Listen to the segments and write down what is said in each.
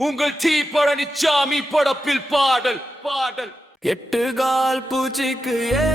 உங்கள் தீப்பழனி சாமி படப்பில் பாடல் பாடல். எட்டு கால் பூச்சிக்கு ஏ.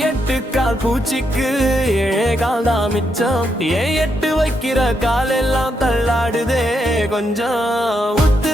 எட்டு கால் பூச்சிக்கு ஏழே கால் தான் மிச்சம். ஏன் எட்டு வைக்கிற கால் எல்லாம் தள்ளாடுதே கொஞ்சம் ஒத்து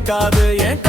எடுக்காது என்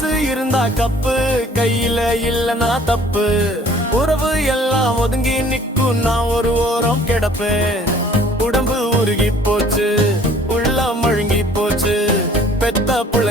காசு இருந்தா கப்பு கையில இல்லனா தப்பு. உறவு எல்லாம் ஒதுங்கி நிக்கும் நான் ஒரு ஓரம் கிடப்பேன் உடம்பு உருகி போச்சு உள்ள மழுங்கி போச்சு. பெத்த புள்ள